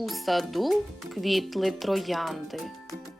У саду квітли троянди.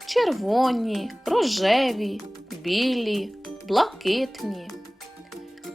Червоні, рожеві, білі, блакитні.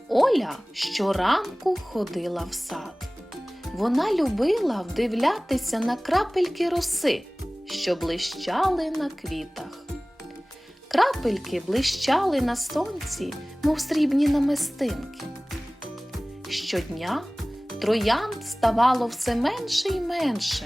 Оля щоранку ходила в сад. Вона любила вдивлятися на крапельки роси, що блищали на квітах. Крапельки блищали на сонці, мов срібні намистинки. Щодня троянд ставало все менше і менше.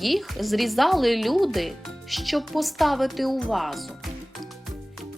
Їх зрізали люди, щоб поставити у вазу.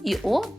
І от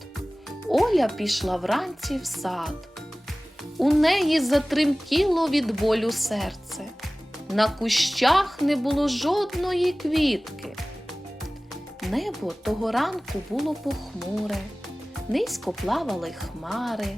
Оля пішла вранці в сад. У неї затремтіло від болю серце. На кущах не було жодної квітки. Небо того ранку було похмуре, низько плавали хмари,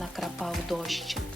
накрапав дощик.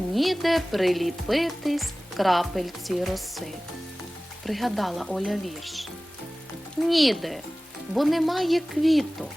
Ніде приліпитись крапельці роси. Пригадала Оля вірш. Ніде, бо немає квіток.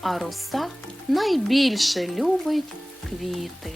А роса найбільше любить квіти.